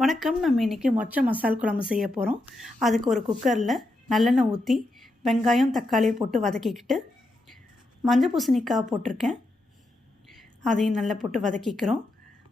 வணக்கம். நம்ம இன்றைக்கி மொச்சை மசால் குழம்பு செய்ய போகிறோம் அதுக்கு ஒரு குக்கரில் நல்லெண்ணெய் ஊற்றி வெங்காயம் தக்காளியை போட்டு வதக்கிக்கிட்டு மஞ்சள் பூசணிக்காய் போட்டிருக்கேன். அதையும் நல்லா போட்டு வதக்கிக்கிறோம்.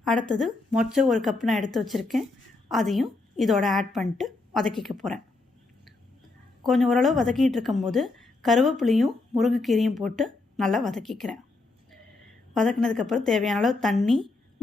அடுத்தது மொச்சை ஒரு கப் நான் எடுத்து வச்சுருக்கேன். அதையும் இதோட ஆட் பண்ணிட்டு வதக்கிக்க போகிறேன் கொஞ்சம் ஓரளவு வதக்கிட்டு இருக்கும்போது கருவேப்பிலையும் முருங்கைக்கீரையும் போட்டு நல்லா வதக்கிக்கிறேன். வதக்கினதுக்கப்புறம் தேவையான அளவு தண்ணி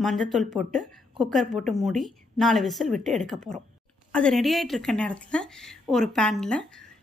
மஞ்சத்தூள் போட்டு குக்கர் போட்டு மூடி நாலு விசில் விட்டு எடுக்க போகிறோம் அது ரெடி ஆகிட்டு இருக்க நேரத்தில் ஒரு பேனில்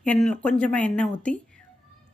எண்ணெய் கொஞ்சமாக எண்ணெய் ஊற்றி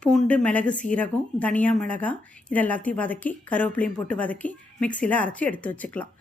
பூண்டு மிளகு சீரகம் தனியா மிளகாய் இது எல்லாத்தையும் வதக்கி கருவேப்பிலையும் போட்டு வதக்கி மிக்சியில் அரைச்சி எடுத்து வச்சுக்கலாம்.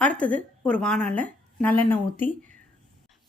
அடுத்தது ஒரு வானால் நல்லெண்ணெய் ஊற்றி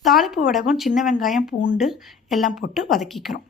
தாளிப்பு வடகம் சின்ன வெங்காயம் பூண்டு எல்லாம் போட்டு வதக்கிக்கிறோம்.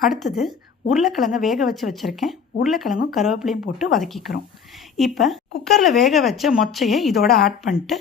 அடுத்தது உருளைக்கிழங்க வேக வச்சு வச்சுருக்கேன். உருளைக்கிழங்கும் கருவேப்பிலையும் போட்டு வதக்கிக்கிறோம். இப்போ குக்கரில் வேக வச்ச மொச்சையை இதோட ஆட் பண்ணிட்டு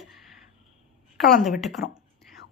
கலந்து விட்டுக்கிறோம்.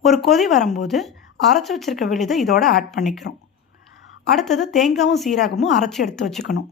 ஒரு கொதி வரும்போது அரைச்சி வச்சுருக்க விழுதை இதோட ஆட் பண்ணிக்கிறோம். அடுத்தது தேங்காயும் சீரகமும் அரைச்சி எடுத்து வச்சுக்கணும்.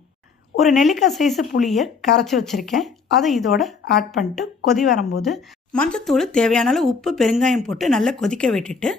ஒரு நெல்லிக்காய் சைஸு புளியை கரைச்சி வச்சுருக்கேன். அதை இதோட ஆட் பண்ணிட்டு கொதி வரும்போது மஞ்சத்தூள் தேவையான அளவு உப்பு பெருங்காயம் போட்டு நல்லா கொதிக்க விட்டுட்டு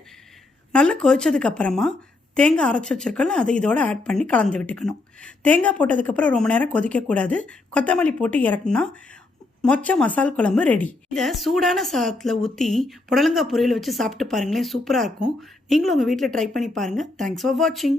நல்லா கொதித்ததுக்கப்புறமா தேங்காய் அரைச்சி வச்சுருக்கோம்ல அதை இதோட ஆட் பண்ணி கலந்து விட்டுக்கணும். தேங்காய் போட்டதுக்கப்புறம் ரொம்ப நேரம் கொதிக்கக்கூடாது. கொத்தமல்லி போட்டு இறக்குனா மொச்ச மசால் குழம்பு ரெடி இதை சூடான சாதத்தில் ஊற்றி புடலங்காய் பொரியல் வச்சு சாப்பிட்டு பாருங்களேன் சூப்பராக இருக்கும். நீங்களும் உங்கள் வீட்டில் ட்ரை பண்ணி பாருங்கள் தேங்க்ஸ் ஃபார் வாட்சிங்